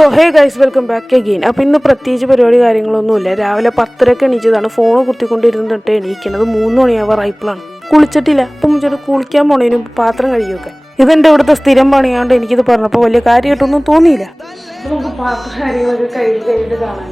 So hey guys welcome back again അപ്പോൾ ഇന്ന് പ്രത്യേകിച്ച് പരിപാടി കാര്യങ്ങളൊന്നുമില്ല. രാവിലെ പത്തരക്ക് എണീച്ചതാണ്. ഫോൺ കുത്തിക്കൊണ്ടിരുന്നിട്ട് എണീക്കണത് മൂന്ന് മണിയാവാറായപ്പോഴാണ് കുളിച്ചിട്ടില്ല. അപ്പം മുച്ചോട്ട് കുളിക്കാൻ പോണേനു പാത്രം കഴുകിയൊക്കെ. ഇതെന്റെ ഇവിടുത്തെ സ്ഥിരം പണിയാണ്ട് എനിക്കിത് പറഞ്ഞപ്പോൾ വലിയ കാര്യമായിട്ടൊന്നും തോന്നിയില്ല. അപ്പം നമുക്ക് പാത്രം കാര്യങ്ങളൊക്കെ കഴുകി കഴിഞ്ഞിട്ട് കാണാം.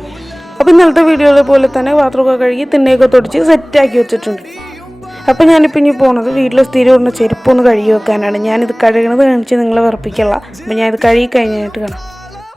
അപ്പോൾ ഇന്നലത്തെ വീഡിയോയിലെ പോലെ തന്നെ പാത്രമൊക്കെ കഴുകി തിണ്ണയൊക്കെ തുടച്ച് സെറ്റാക്കി വെച്ചിട്ടുണ്ട്. അപ്പോൾ ഞാനിപ്പോൾ ഇനി പോണത് വീട്ടിൽ സ്ഥിരം ഇടുന്ന ചെരുപ്പൊന്ന് കഴുകി വെക്കാനാണ്. ഞാനിത് കഴുകണത് കാണിച്ച് നിങ്ങളെ വിറപ്പിക്കല്ല. അപ്പോൾ ഞാനിത് കഴുകി കഴിഞ്ഞിട്ട് കാണാം.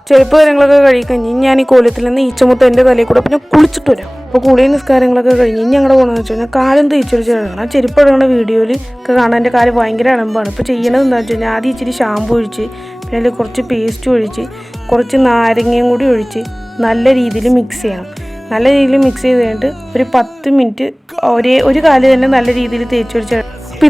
ചെരുപ്പ് കാര്യങ്ങളൊക്കെ കഴിക്കാൻ ഇനി ഞാൻ ഈ കോലത്തിൽ നിന്ന് ഈച്ചമുത്ത എന്റെ തലയിൽ കൂടെ പിന്നെ കുളിച്ചിട്ട് വരാം. അപ്പോൾ കുളി നിസ്കാരങ്ങളൊക്കെ കഴിഞ്ഞ് ഇനി ഞങ്ങളുടെ പോകണമെന്ന് വെച്ച് കഴിഞ്ഞാൽ കാലം തേച്ചൊരു കഴുകണം ആ ചെരുപ്പ് ഇടങ്ങുന്ന വീഡിയോയിൽ ഒക്കെ കാണാൻ എന്റെ കാൽ ഭയങ്കര അളമ്പാണ് ഇപ്പോൾ ചെയ്യണത് എന്താണെന്ന് വെച്ച് കഴിഞ്ഞാൽ ആദ്യം ഇച്ചിരി ഷാമ്പു ഒഴിച്ച് പിന്നെ അതിൽ കുറച്ച് പേസ്റ്റ് ഒഴിച്ച് കുറച്ച് നാരങ്ങയും കൂടി ഒഴിച്ച് നല്ല രീതിയിൽ മിക്സ് ചെയ്യണം. നല്ല രീതിയിൽ മിക്സ് ചെയ്ത് കഴിഞ്ഞിട്ട് ഒരു പത്ത് മിനിറ്റ് ഒരേ ഒരു കാൽ തന്നെ നല്ല രീതിയിൽ തേച്ച് വെച്ച് അപ്പോൾ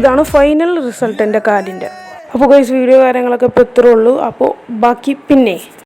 ഇതാണ് ഫൈനൽ റിസൾട്ട് എന്റെ കാലിന്റെ. അപ്പോൾ കഴിച്ച് വീഡിയോ കാര്യങ്ങളൊക്കെ ഇപ്പോൾ ഇത്രേ ഉള്ളൂ. അപ്പോൾ ബാക്കി പിന്നെ